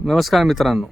नमस्कार मित्रांनो.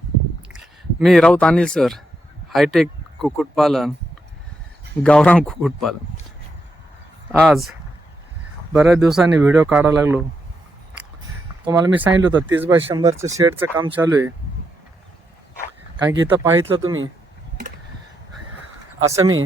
मी Raut Anil sir high tech कुक्कुटपालन गावराम कुक्कुटपालन. आज बऱ्याच दिवसांनी व्हिडिओ काढायला लागलो. तुम्हाला मी सांगितलं होतं तीस बाय शंभरचं शेडचं काम चालू आहे. कारण की इथं पाहितलं तुम्ही. असं मी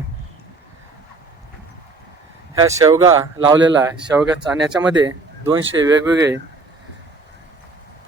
ह्या शेवगा लावलेला आहे. शेवगा आणि याच्यामध्ये दोनशे वेगवेगळे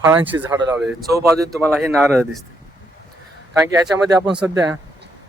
फळांची झाडं लावलेली चौबाजून तुम्हाला हे नारळ दिसते कारण की याच्यामध्ये आपण सध्या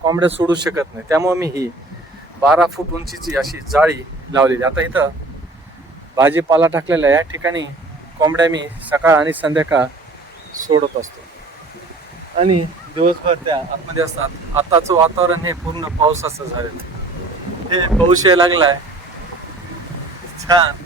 कोंबड्या सोडू शकत नाही. त्यामुळे मी ही बारा फूट उंचीची अशी जाळी लावलेली. आता इथं भाजीपाला टाकलेला या ठिकाणी कोंबड्या मी सकाळ आणि संध्याकाळ सोडत असतो. आणि दिवसभर त्या आतमध्ये असतात. आताचं वातावरण हे पूर्ण पावसाचं झालेलं हे पाऊस यायला लागलाय. छान.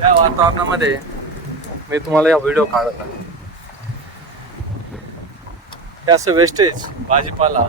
या वातावरणामध्ये मी तुम्हाला या व्हिडिओ काढत आहे. हे असं वेस्टेज भाजीपाला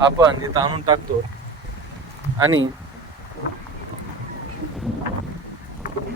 आपण इथं आणून टाकतो. आणि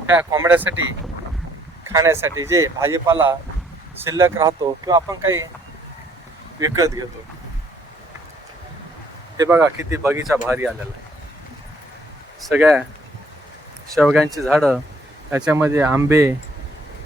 ह्या कोंबड्यासाठी खाण्यासाठी जे भाजीपाला शिल्लक राहतो किंवा आपण काही विकत घेतो. हे बघा किती बगीचा भारी आलेला आहे. सगळ्या शेवग्यांची झाडं त्याच्यामध्ये आंबे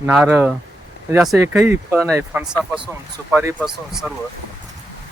नारळ म्हणजे असं एकही फळ नाही. फणसापासून सुपारीपासून सर्व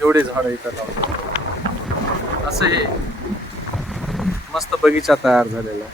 एवढे झाडं इथं लावतात असं हे मस्त बगीचा तयार झालेला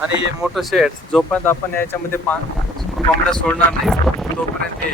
आणि हे मोठं शेड जोपर्यंत आपण याच्यामध्ये पान कोंबड्या सोडणार नाही तोपर्यंत हे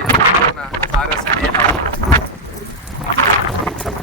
चाऱ्यासाठी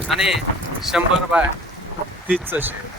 आणि शंभर बाय तीसचं शेड.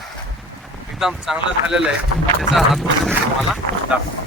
एकदम चांगलं झालेलं आहे. त्याचा हात तुम्हाला. दाखवतो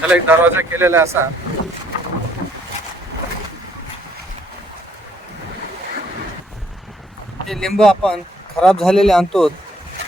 त्याला एक दरवाजा केलेला असा. ते लिंबू आपण खराब झालेले आणतो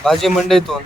भाजी मंडईतून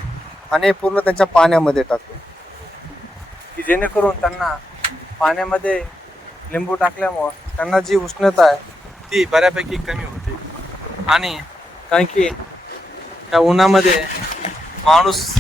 आणि पूर्ण त्यांच्या पाण्यामध्ये टाकतो. की जेणेकरून त्यांना पाण्यामध्ये लिंबू टाकल्यामुळं त्यांना जी उष्णता आहे ती बऱ्यापैकी कमी होते. आणि कारण की त्या उन्हामध्ये माणूस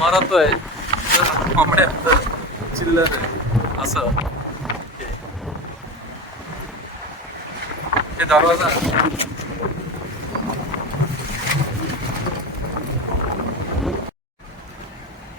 मरतोय तर कोंबड्या तर चिल्लर असं. हे. हे दरवाजा.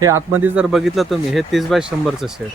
हे आतमध्ये जर बघितलं तुम्ही हे तीस बाय शंभरचं शेड.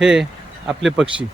हे आपले पक्षी.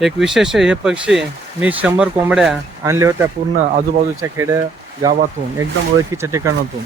एक विशेष हे पक्षी मी शंभर कोंबड्या आणल्या होत्या पूर्ण आजूबाजूच्या खेड्या गावातून एकदम ओळखीच्या ठिकाणातून.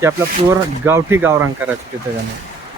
की आपला पूर्ण गावठी गावरांग करायचं तिथे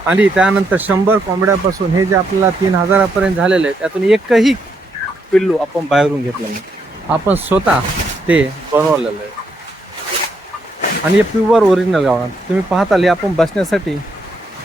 आणि त्यानंतर शंभर कोंबड्यापासून हे जे आपल्याला तीन हजारापर्यंत झालेले आहे त्यातून एकही पिल्लू आपण बाहेरून घेतलं नाही. आपण स्वतः ते बनवलेलं आहे. आणि हे प्युअर ओरिजिनल गावरान. तुम्ही पाहताल हे आपण बसण्यासाठी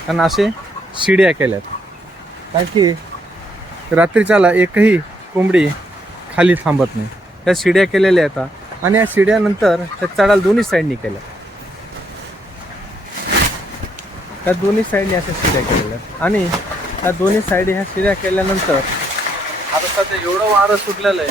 कारण असे शिड्या केल्यात. कारण की रात्रीच्याला एकही कोंबडी खाली थांबत नाही. त्या शिड्या केलेल्या आहेत आणि या शिड्यानंतर त्या चढाल दोन्ही साईडनी केल्या. त्या दोन्ही साईडने अशा शिड्या केलेल्या आणि त्या दोन्ही साईड ह्या शिड्या केल्यानंतर आता सध्या एवढं वारं सुटलेलं आहे.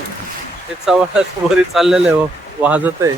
हे चव्हाळ्यात वरी चाललेलं आहे हो. वाजत आहे.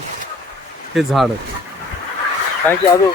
हे झाड. कारण की अजून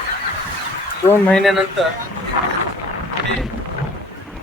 दोन महिन्यानंतर हे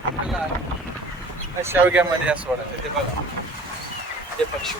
आपल्याला या शेवग्यामध्ये या सोडायचं ते बघा. हे पक्षी.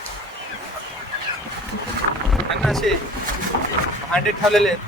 त्यांना असे भांडे ठेवलेले आहेत.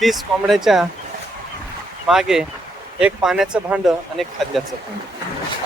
तीस कोंबड्याच्या मागे एक पाण्याचं भांडं आणि एक खाद्याचं भांड.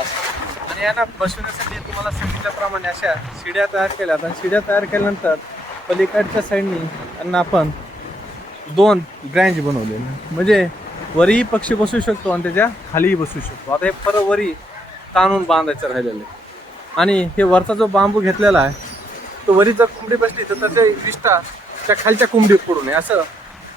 असं. आणि यांना बसवण्यासाठी तुम्हाला सांगितल्याप्रमाणे अशा शिड्या तयार केल्या. आणि शिड्या तयार केल्यानंतर पलीकडच्या साईडनी त्यांना आपण दोन ब्रँच बनवलेले. म्हणजे वरीही पक्षी बसू शकतो आणि त्याच्या खालीही बसू शकतो. आता हे परत वरी ताणून बांधायचं राहिलेलं आहे. आणि हे वरचा जो बांबू घेतलेला आहे तो वरी जर कोंबडी बसली तर त्याचे विष्ठा त्या खालच्या कोंबडीत पडू नये असं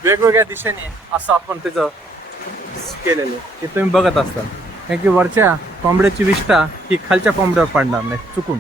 वेगवेगळ्या दिशेने असं आपण त्याचं केलेलं आहे. ते तुम्ही बघत असता. कारण की वरच्या कोंबड्याची विष्ठा ही खालच्या कोंबड्यावर पडणार नाही चुकून.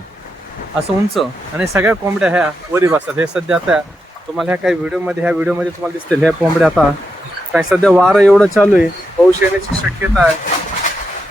असं उंच आणि सगळ्या कोंबड्या ह्या वरी बसतात. हे सध्या आता तुम्हाला ह्या काही व्हिडिओमध्ये ह्या व्हिडिओमध्ये तुम्हाला दिसतील. ह्या कोंबड्या आता काय सध्या वारं एवढं चालू आहे. पाऊस येण्याची शक्यता आहे.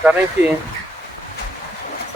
कारण की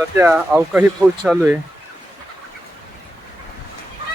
सध्या अवकाळी पाऊस चालू आहे.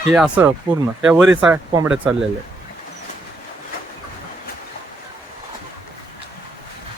हे असं पूर्ण त्या वरीच कोंबड्या चाललेल्या आहे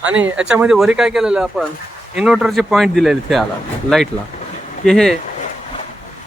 आणि याच्यामध्ये वरी काय केलेलं आहे आपण? इन्व्हर्टरचे पॉईंट दिलेले ते आला लाईटला की हे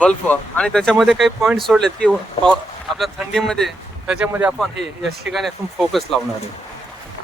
बल्ब आणि त्याच्यामध्ये काही पॉईंट सोडलेत की आपल्या थंडीमध्ये त्याच्यामध्ये आपण हे या ठिकाणी आपण फोकस लावणार आहे.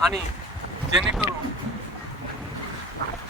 आणि जेणेकरून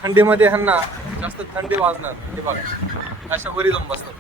थंडीमध्ये ह्यांना जास्त थंडी वाजणार. हे बघा. अशा वरी जाऊन बसतात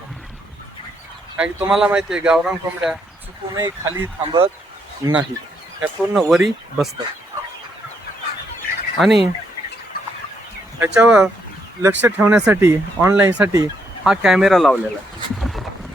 कारण की तुम्हाला माहिती आहे गावरान कोंबड्या चुकूनही खाली थांबत नाही. त्या पूर्ण वरी बसतात. आणि ह्याच्यावर लक्ष ठेवण्यासाठी ऑनलाईनसाठी हा कॅमेरा लावलेला आहे.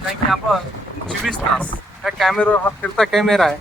कारण की आपण चोवीस तास त्या कॅमेरा हा फिरता कॅमेरा आहे.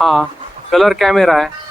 हा कलर कॅमेरा आहे.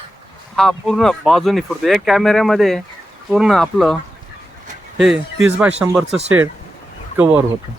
हा पूर्ण बाजूने फिरतो. एक कॅमेऱ्यामध्ये पूर्ण आपलं हे तीस बाय शंभरचं शेड कवर होतं.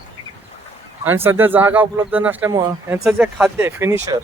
आणि सध्या जागा उपलब्ध नसल्यामुळं यांचं जे खाद्य आहे फिनिशर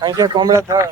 कारण की कोंबड्या तर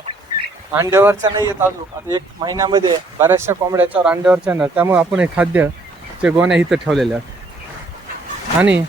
अंड्यावरच्या नाही येत अजून. आता एक महिन्यामध्ये बऱ्याचशा कोंबड्याच्यावर अंड्यावरच्या नाही त्यामुळे आपण हे खाद्यचे गोण्या इथं ठेवलेल्या आहेत. आणि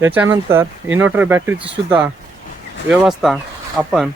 त्याच्यानंतर इन्व्हर्टर बॅटरीची सुद्धा व्यवस्था आपण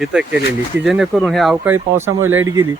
इथं केलेली की जेणेकरून हे अवकाळी पावसामुळे लाइट गेली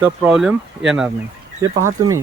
तर प्रॉब्लेम येणार नाही. ते पहा तुम्ही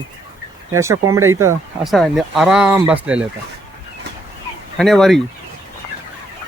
हे अशा कोंबड्या इथं असा आराम बसलेल्या आहेत. आणि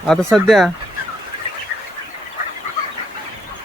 आता सध्या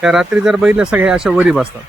त्या रात्री जर बघितलं सगळे अशा वरी बसतात.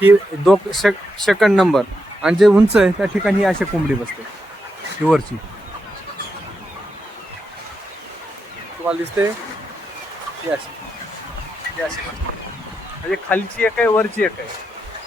की दो शक सेकंड नंबर आणि जे उंच आहे त्या ठिकाणी ही कोंबडी बसते शिवरची तुम्हाला दिसते ही अशी. ही असे म्हणजे खालची एक आहे वरची एक आहे.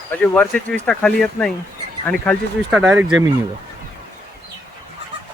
म्हणजे वरच्याची विस्ता खाली येत नाही आणि खालची विस्ता डायरेक्ट जमिनीवर.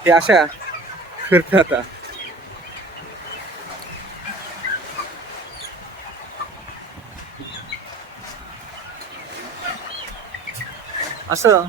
ते अशा फिरतात असं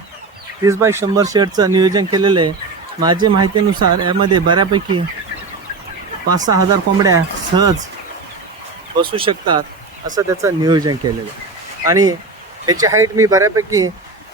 तीस बाय शंभर शेडचं नियोजन केलेलं आहे. माझ्या माहितीनुसार यामध्ये बऱ्यापैकी पाच सहा हजार कोंबड्या सहज बसू शकतात असं त्याचं नियोजन केलेलं आहे. आणि ह्याची हाईट मी बऱ्यापैकी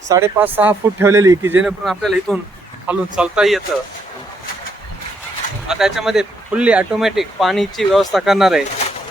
साडेपाच सहा फूट ठेवलेली की जेणेकरून आपल्याला इथून खालून चालता येतं. आता याच्यामध्ये फुल्ली ऑटोमॅटिक पाणीची व्यवस्था करणार आहे.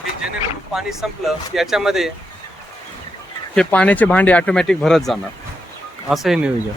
की जेणेकरून पाणी संपलं की याच्यामध्ये हे पाण्याचे भांडे ऑटोमॅटिक भरत जाणार. असं हे नियोजन.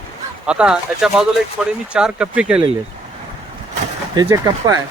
आता याच्या बाजूला एक थोडे मी चार कप्पे केलेले आहेत. हे जे कप्पा आहे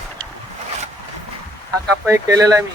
हा कप्पा एक केलेला आहे मी.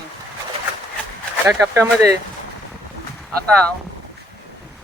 त्या कप्प्यामध्ये आता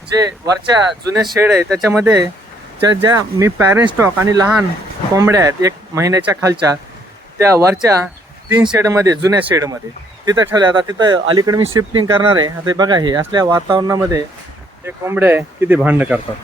जे वरच्या जुने शेड आहे त्याच्यामध्ये ज्या ज्या मी पॅरेंट स्टॉक आणि लहान कोंबड्या आहेत एक महिन्याच्या खालच्या त्या वरच्या तीन शेडमध्ये जुन्या शेडमध्ये. तिथं ठेवल्या. आता तिथं अलीकडे मी शिफ्टिंग करणार आहे. आता बघा हे असल्या वातावरणामध्ये हे कोंबड्या किती भांडणं करतात.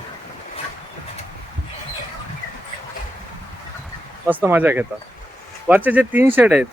मस्त मजा घेतात. वरचे जे तीन शेड आहेत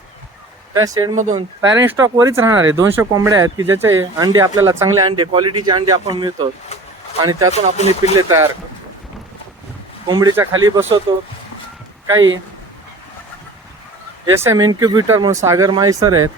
त्या शेडमधून पॅरेंट स्टॉक वरीच राहणार आहे. दोनशे कोंबड्या आहेत की ज्याचे अंडे आपल्याला चांगले अंडे क्वालिटीचे अंडे आपण मिळतो. आणि त्यातून आपण हे पिल्ले तयार करतो. कोंबडीच्या खाली बसवतो. काही एस एम इन्क्युब्युटर म्हणून सागर माई सर आहेत.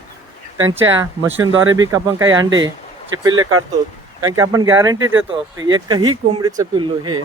त्यांच्या मशीनद्वारे बी आपण काही अंडेचे पिल्ले काढतो. कारण की आपण गॅरंटी देतो की एकही कोंबडीचं पिल्लू हे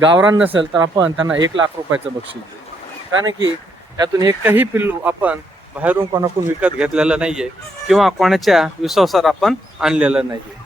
गावरान नसेल तर आपण त्यांना एक लाख रुपयाचं बक्षीस देऊ. कारण की त्यातून एकही पिल्लू आपण बाहेरून कोणाकडून विकत घेतलेलं नाही आहे किंवा कोणाच्या विश्वासावर आपण आणलेलं नाही आहे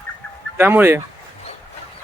त्यामुळे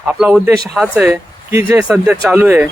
आपला उद्देश हाच आहे की जे सध्या चालू आहे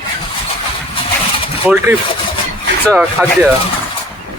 पोल्ट्रीचं खाद्य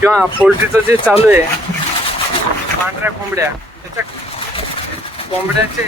किंवा पोल्ट्रीचं जे चालू आहे पांढऱ्या कोंबड्या त्याच्या कोंबड्याचे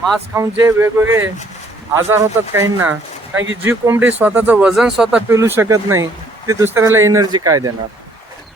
मांस खाऊन जे वेगवेगळे आजार होतात काहींना कारण की जी कोंबडी स्वतःचं वजन स्वतः पेलू शकत नाही ती दुसऱ्याला एनर्जी काय देणार?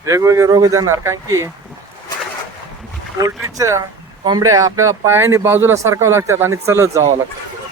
वेगवेगळे रोग जाणार कारण की पोल्ट्रीच्या कोंबड्या आपल्याला पायाने बाजूला सरकावं लागतात आणि चलत जावं लागतं.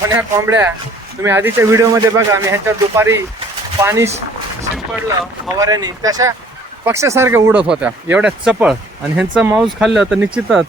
पण ह्या कोंबड्या तुम्ही आधीच्या व्हिडिओमध्ये बघा मी ह्याच्यावर दुपारी पाणी शिंपडलं फवाऱ्याने तशा पक्षासारख्या उडत होत्या. एवढ्या चपळ आणि ह्यांचं मांस खाल्लं तर निश्चितच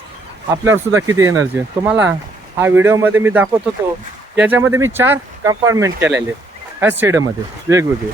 आपल्यावर सुद्धा किती एनर्जी तुम्हाला हा व्हिडिओमध्ये मी दाखवत होतो की याच्यामध्ये मी चार कंपार्टमेंट केलेले ह्या स्टेडियममध्ये वेगवेगळे.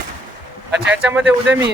अच्छा याच्यामध्ये उद्या मी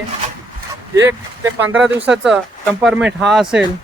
एक ते पंधरा दिवसाचं कंपार्टमेंट हा असेल.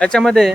याच्यामध्ये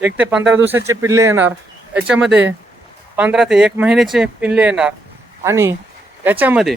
एक ते पंधरा दिवसाचे पिल्ले येणार. याच्यामध्ये पंधरा ते एक महिन्याचे पिल्ले येणार. आणि याच्यामध्ये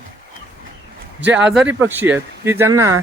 जे आजारी पक्षी आहेत की ज्यांना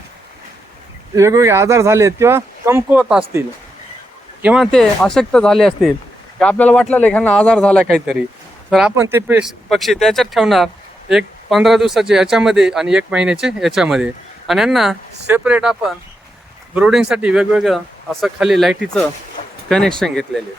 वेगवेगळे आजार झाले किंवा कमकुवत असतील किंवा ते अशक्त झाले असतील की आपल्याला वाटलं ह्यांना आजार झाला काहीतरी तर आपण ते पेश पक्षी त्याच्यात ठेवणार एक पंधरा दिवसाचे याच्यामध्ये आणि एक महिन्याचे याच्यामध्ये. आणि यांना सेपरेट आपण ब्रोडिंगसाठी वेगवेगळं असं खाली लाईटीचं कनेक्शन घेतलेले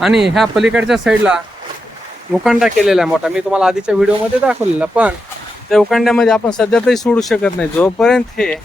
आणि ह्या पलीकडच्या साईडला उकांडा केलेला आहे मोठा. मी तुम्हाला आधीच्या व्हिडिओमध्ये दाखवलेला पण त्या उकांड्यामध्ये आपण सध्या तरी सोडू शकत नाही. जोपर्यंत हे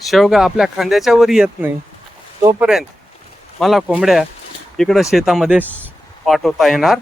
शेवगा आपल्या खांद्याच्या वर येत नाही तोपर्यंत मला कोंबड्या इकडं शेतामध्ये पाठवता येणार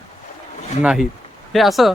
नाहीत. हे असं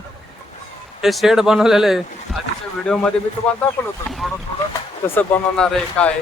हे शेड बनवलेलं आहे. आधीच्या व्हिडिओमध्ये मी तुम्हाला दाखवलं होतं. थोडं थोडं कसं बनवणार आहे काय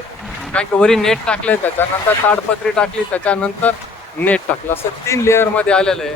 काय की वरी नेट टाकले त्याच्यानंतर ताडपत्री टाकली त्याच्यानंतर नेट टाकलं. असं तीन लेअरमध्ये आलेलं आहे.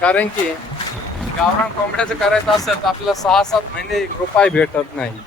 कारण की गावरान कोंबड्याचं करायचं असेल तर आपल्याला सहा सात महिने एक रुपये भेटत नाही.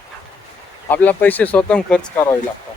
आपल्याला पैसे स्वतः खर्च करावे लागतात.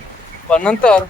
पण नंतर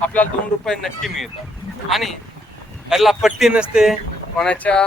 आपल्याला दोन रुपये नक्की मिळतात. आणि याला पट्टी नसते कोणाच्या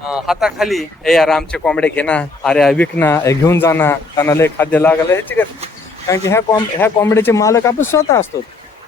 हाताखाली. हे यार आमचे कोंबडे घेणा अरे विकणं हे घेऊन जाणं त्यांना लय खाद्य लागलं ह्याची गरज कारण की ह्या कोंब ह्या कोंबड्याचे मालक आपण स्वतः असतो.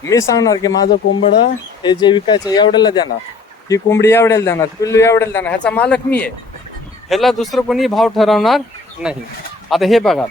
मी सांगणार की माझं कोंबडं हे जे विकायचं एवढ्याला देणार. ही कोंबडी एवढ्याला देणार. पिल्लू एवढ्याला देणार. ह्याचा मालक मी आहे. ह्याला दुसरं कोणी भाव ठरवणार नाही. आता हे बघा.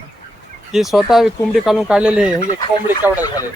ही स्वतः कोंबडी काढून काढलेली आहे. हे कोंबडी केवढ्याला झाले?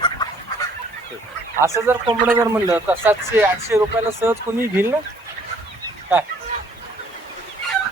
असं जर कोंबडं जर म्हणलं तर सातशे आठशे रुपयाला सहज कोणी घेईल ना? काय?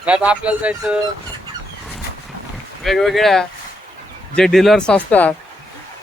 नाही तर आपल्याला जायचं वेगवेगळ्या जे डीलर्स असतात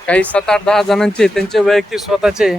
काही सात आठ दहा जणांचे त्यांचे वैयक्तिक स्वतःचे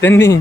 त्यांनी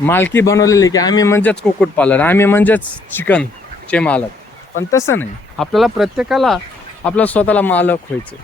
मालकी बनवलेली की आम्ही म्हणजेच कुक्कुटपालन आम्ही म्हणजेच चिकनचे मालक. पण तसं नाही. आपल्याला प्रत्येकाला आपल्या स्वतःला मालक व्हायचं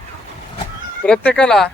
प्रत्येकाला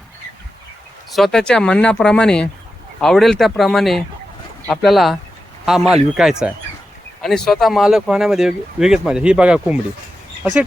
स्वतःच्या म्हणण्याप्रमाणे आवडेल त्याप्रमाणे आपल्याला हा माल विकायचा आहे. आणि स्वतः मालक होण्यामध्ये वेगळीच मजा. ही बघा कोंबडी. असे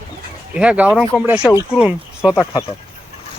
ह्या गावरान कोंबड्या अशा उकरून स्वतः खातात.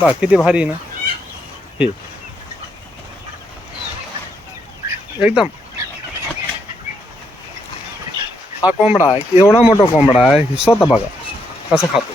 बघा किती भारी ना? हे. एकदम. हा कोंबडा आहे. एवढा मोठा कोंबडा आहे. हे स्वतः बघा कसं खातो.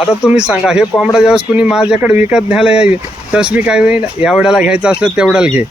आता तुम्ही सांगा हे कोंबडा ज्यावेळेस कुणी माझ्याकडे विकत न्यायला यावी त्यावेळेस मी काय होईल? एवढ्याला घ्यायचं असलं तेवढ्याला घे.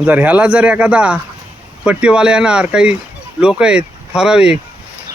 जर ह्याला जर एखादा पट्टीवाला येणार काही लोक आहेत ठराविक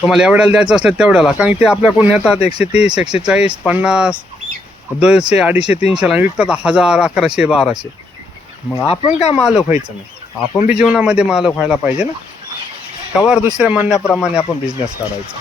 तुम्हाला एवढ्याला द्यायचं असलं तेवढ्याला. कारण ते आपल्याकडून नेतात एकशे तीस एकशे चाळीस पन्नास दोनशे अडीचशे तीनशेला विकतात हजार अकराशे बाराशे. मग आपण काय मालक व्हायचं नाही? आपण बी जीवनामध्ये मालक व्हायला पाहिजे ना? कवर दुसऱ्या म्हणण्याप्रमाणे आपण बिझनेस करायचा.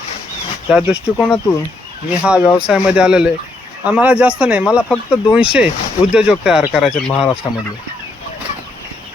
त्या दृष्टिकोनातून मी हा व्यवसायामध्ये आलेलो आहे. मला जास्त नाही मला फक्त दोनशे उद्योजक तयार करायचे आहेत महाराष्ट्रामधले.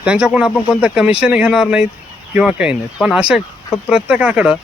त्यांच्याकडून आपण कोणतं कमिशन घेणार नाहीत किंवा काही नाही पण असे प्रत्येकाकडं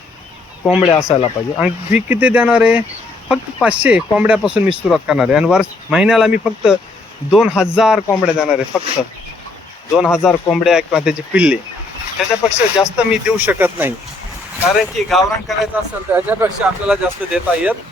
कोंबड्या असायला पाहिजे. आणि फी किती देणार आहे? फक्त पाचशे कोंबड्यापासून मी सुरुवात करणार आहे. आणि वर्ष महिन्याला मी फक्त दोन हजार कोंबड्या देणार आहे फक्त. दोन हजार कोंबड्या किंवा त्याचे पिल्ले. त्याच्यापेक्षा जास्त मी देऊ शकत नाही. कारण की गावरान करायचं असेल तर याच्यापेक्षा आपल्याला जास्त देता येत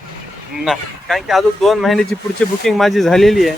नाही. कारण की अजून दोन महिन्याची पुढची बुकिंग माझी झालेली आहे.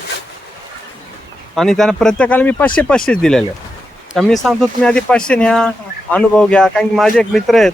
आणि त्यांना प्रत्येकाला मी पाचशे पाचशेच दिलेले आहे तर मी सांगतो तुम्ही आधी पाचशे न्या अनुभव घ्या. कारण की माझे एक मित्र आहेत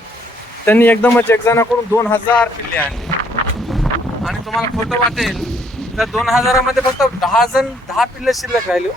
त्यांनी एकदमच एक जणाकडून दोन हजार पिल्ले आणले. आणि तुम्हाला खोटं वाटेल तर दोन हजारामध्ये फक्त दहा जण दहा पिल्ले शिल्लक राहिले हो.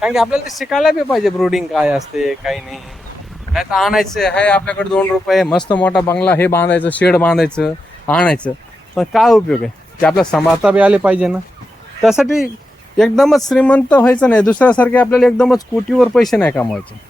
कारण की आपल्याला ते शिकायला बी पाहिजे ब्रोडिंग काय असते काही नाही. नाही तर आणायचं आहे आपल्याकडे दोन रुपये मस्त मोठा बंगला हे बांधायचं शेड बांधायचं आणायचं. पण काय उपयोग आहे? ते आपल्याला सांभाळता बी आले पाहिजे ना. त्यासाठी एकदमच श्रीमंत व्हायचं नाही. दुसऱ्यासारखे आपल्याला एकदमच कोटीवर पैसे नाही कमवायचे.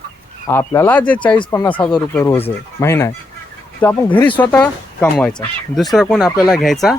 आपल्याला जे चाळीस पन्नास हजार रुपये रोज आहे महिना आहे तो आपण घरी स्वतः कमवायचा. दुसरा कोण आपल्याला घ्यायचा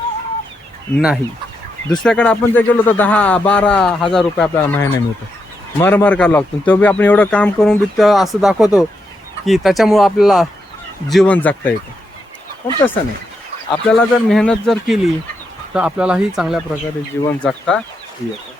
नाही. दुसऱ्याकडे आपण जर गेलो तर दहा बारा हजार रुपये आपल्याला महिना मिळतो. मरमर करावं लागतो. तो बी आपण एवढं काम करून बी असं दाखवतो की त्याच्यामुळं आपल्याला जीवन जगता येतं. पण तसं नाही. आपल्याला जर मेहनत जर केली तर आपल्यालाही चांगल्या प्रकारे जीवन जगता येतं.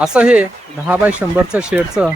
असं हे दहा बाय शंभरचं शेडचं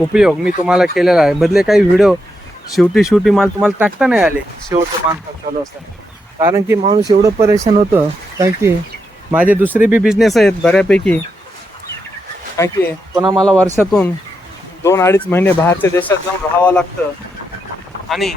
उपयोग मी तुम्हाला केलेला आहे. बदले काही व्हिडिओ शेवटी शेवटी माल तुम्हाला टाकता नाही आले. शेवटचं बांधकाम चालू असताना. कारण की माणूस एवढं परेशान होतं. कारण की माझे दुसरे बी बिझनेस आहेत बऱ्यापैकी. कारण की पुन्हा मला वर्षातून दोन अडीच महिने बाहेरच्या देशात जाऊन राहावं लागतं. आणि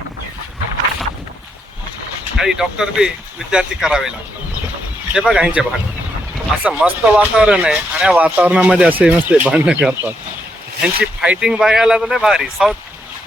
काही डॉक्टर बी विद्यार्थी करावे लागतात. हे बघा ह्यांचे भागात असं मस्त वातावरण आहे आणि या वातावरणामध्ये असे मस्त भांडणं करतात. ह्यांची फायटिंग बघायला तर नाही भारी. साऊथ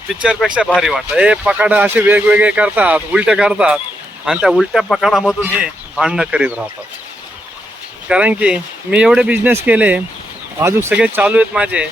पिक्चरपेक्षा भारी वाटतं. हे पकाड असे वेगवेगळे करतात उलट्या करतात आणि त्या उलट्या पकाडामधून हे भांडणं करीत राहतात. कारण की मी एवढे बिझनेस केले अजून सगळे चालू आहेत माझे.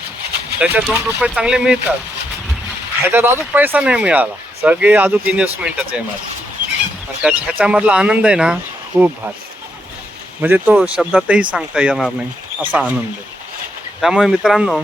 त्याच्यात दोन रुपये चांगले मिळतात. ह्याच्यात अजून पैसा नाही मिळाला. सगळे अजून इन्व्हेस्टमेंटच आहे माझं. आणि त्याच्या ह्याच्यामधला आनंद आहे ना खूप भारी. म्हणजे तो शब्दातही सांगता येणार नाही असा आनंद आहे. त्यामुळे मित्रांनो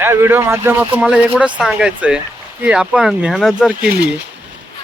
या व्हिडिओ माध्यमातून मला एवढंच सांगायचं आहे की आपण मेहनत जर केली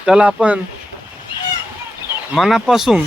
त्याला आपण मनापासून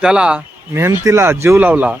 त्याला मेहनतीला जीव लावला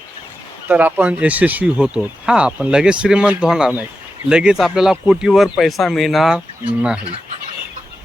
तर आपण यशस्वी होतो. हा आपण लगेच श्रीमंत होणार नाही. लगेच आपल्याला कोटीवर पैसा मिळणार नाही.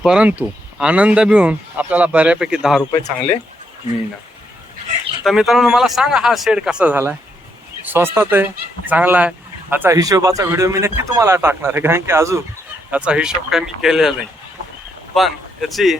परंतु आनंद मिळून आपल्याला बऱ्यापैकी दहा रुपये चांगले मिळणार तर मित्रांनो मला सांगा हा शेड कसा झाला आहे स्वस्तात आहे चांगला आहे. याचा हिशोबाचा व्हिडिओ मी नक्की तुम्हाला टाकणार आहे कारण की अजून याचा हिशोब काही मी केलेला नाही. पण याची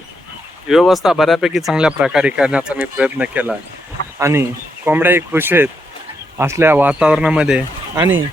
व्यवस्था बऱ्यापैकी चांगल्या प्रकारे करण्याचा मी प्रयत्न केला आहे. आणि कोंबड्याही खुश आहेत असल्या वातावरणामध्ये. आणि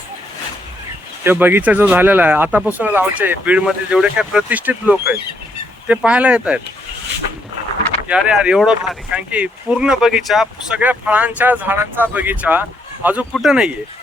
ते बगीचा जो झालेला आहे आतापासूनच आमचे बीडमध्ये जेवढे काही प्रतिष्ठित लोक आहेत ते पाहायला येत आहेत. की अरे यार एवढं भारी. कारण की पूर्ण बगीचा सगळ्या फळांच्या झाडांचा बगीचा अजून कुठं नाही आहे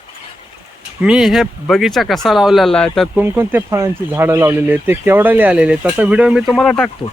मी हे बगीचा कसा लावलेला आहे त्यात कोणकोणते फळांची झाडं लावलेली आहेत ते केवढाले आलेले आहेत त्याचा व्हिडिओ मी तुम्हाला टाकतो.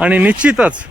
आणि निश्चितच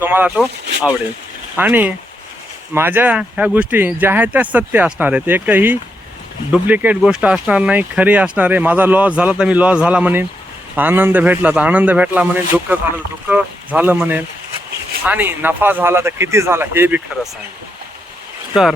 तुम्हाला तो आवडेल. आणि माझ्या ह्या गोष्टी ज्या आहेत त्या सत्य असणार आहेत. एकही डुप्लिकेट गोष्ट असणार नाही खरी असणार आहे. माझा लॉस झाला तर मी लॉस झाला म्हणेन. आनंद भेटला तर आनंद भेटला म्हणे दुःख झालं तर दुःख झालं म्हणेन आणि नफा झाला तर किती झाला हे बी खरं सांग. तर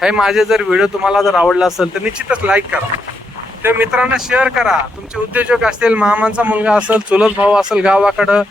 हे माझे जर व्हिडिओ तुम्हाला जर आवडला असेल तर निश्चितच लाईक करा. ते मित्रांना शेअर करा. तुमचे उद्योजक असतील मामांचा मुलगा असेल चुलत भाऊ असेल गावाकडं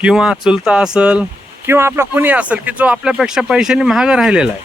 किंवा चुलता असेल किंवा आपला कुणी असेल की जो आपल्यापेक्षा पैशाने महाग राहिलेला आहे.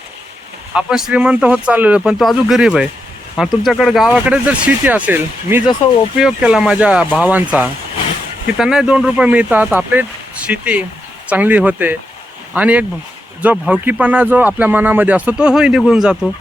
आपण श्रीमंत होत चाललेलो पण तो अजून गरीब आहे. आणि तुमच्याकडे गावाकडे जर शेती असेल मी जसं उपयोग केला माझ्या भावांचा की त्यांनाही दोन रुपये मिळतात आपली शेती चांगली होते. आणि एक जो भावकीपणा जो आपल्या मनामध्ये असतो तोही निघून जातो.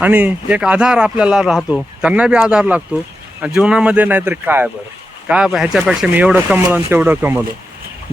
आणि एक आधार आपल्याला राहतो. त्यांना बी आधार लागतो. आणि जीवनामध्ये नाहीतर काय बरं? काय बा- ह्याच्यापेक्षा मी एवढं कमवलं आणि तेवढं कमवलं.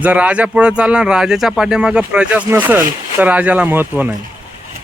जर राजा पुढे चालला आणि राजाच्या पाठीमागं प्रजाच नसेल तर राजाला महत्त्व नाही.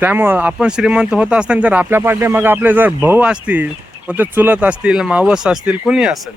त्यामुळं आपण श्रीमंत होत असताना जर आपल्या पाठीमागं आपले जर भाऊ असतील मग ते चुलत असतील मावस असतील कुणी असेल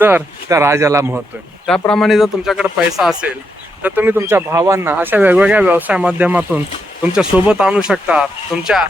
तर त्या राजाला महत्त्व आहे. त्याप्रमाणे जर तुमच्याकडे पैसा असेल तर तुम्ही तुमच्या भावांना अशा वेगवेगळ्या व्यवसाय माध्यमातून तुमच्यासोबत आणू शकता तुमच्या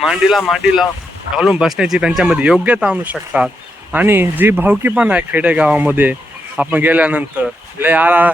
मांडीला मांडीला घालून बसण्याची त्यांच्यामध्ये योग्यता आणू शकतात. आणि जी भावकी पण आहे खेडेगावामध्ये आपण गेल्यानंतर लय आरा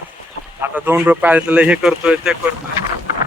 आता दोन रुपये आले हे करतोय ते करतोय.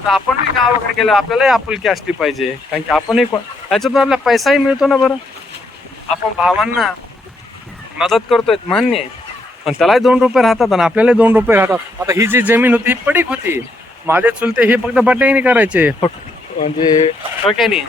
तर आपणही गावाकडे गेलो आपल्यालाही आपुलकी असली पाहिजे. कारण की आपणही त्याच्यातून आपला पैसाही मिळतो ना बरं. आपण भावांना मदत करतोय मान्य आहे. पण त्यालाही दोन रुपये राहतात आणि आपल्यालाही दोन रुपये राहतात. आता ही जी जमीन होती ही पडीक होती. माझे चुलते हे फक्त बटाईने करायचे. म्हणजे ठोक्याने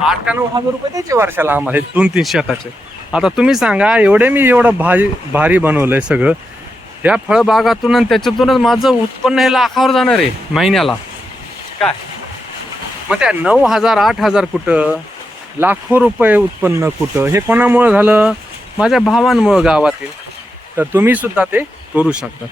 आठ का नऊ हजार रुपये द्यायचे वर्षाला आम्हाला दोन तीन शेताचे. आता तुम्ही सांगा एवढे मी एवढं भारी भारी बनवलंय सगळं. ह्या फळबागातून आणि त्याच्यातूनच माझं उत्पन्न हे लाखावर जाणार आहे महिन्याला. काय? मग त्या नऊ हजार आठ हजार कुठं? लाखो रुपये उत्पन्न कुठं? हे कोणामुळं झालं? माझ्या भावांमुळं गावातील. तर तुम्ही सुद्धा ते करू शकता.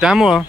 त्यामुळं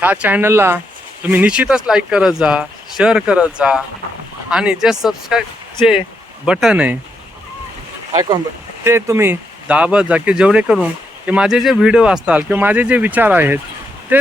ह्या चॅनलला तुम्ही निश्चितच लाईक करत जा शेअर करत जा आणि जे सबस्क्राईबचे बटन आहे आयकॉन ते तुम्ही दाबत जा की जेवढे करून की माझे जे व्हिडिओ असतात किंवा माझे जे विचार आहेत ते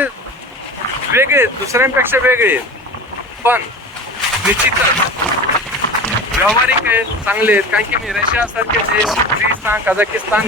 वेगळे दुसऱ्यांपेक्षा वेगळे. आहेत पण निश्चितच व्यावहारिक आहेत चांगले आहेत. कारण की मी रशियासारखे देश किर्गिस्तान कझाकिस्तान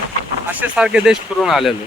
असे सारखे देश फिरून आलेलो.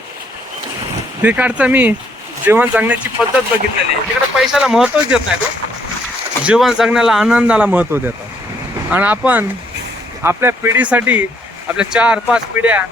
तिकडचं मी जीवन जगण्याची पद्धत बघितलेली आहे. तिकडे पैशाला महत्त्वच देत नाही तो जीवन जगण्याला आनंदाला महत्त्व देतात. आणि आपण आपल्या पिढीसाठी आपल्या चार पाच पिढ्या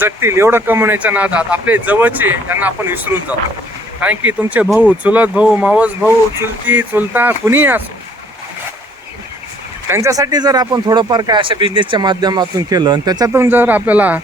जगतील. एवढं कमवण्याच्या नादात आपले जवळचे त्यांना आपण विसरून जातो कारण की तुमचे भाऊ चुलत भाऊ मावस भाऊ चुलती चुलता कुणीही असो. त्यांच्यासाठी जर आपण थोडंफार काय अशा बिझनेसच्या माध्यमातून केलं आणि त्याच्यातून जर आपल्याला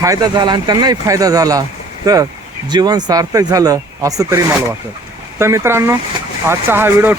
फायदा झाला आणि त्यांनाही फायदा झाला तर जीवन सार्थक झालं असं तरी मला वाटतं. तर मित्रांनो आजचा हा व्हिडिओ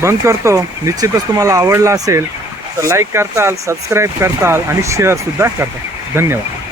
बंद करतो. निश्चितच तुम्हाला आवडला असेल तर लाईक करताल सबस्क्राईब करताल आणि शेअरसुद्धा करताल. धन्यवाद.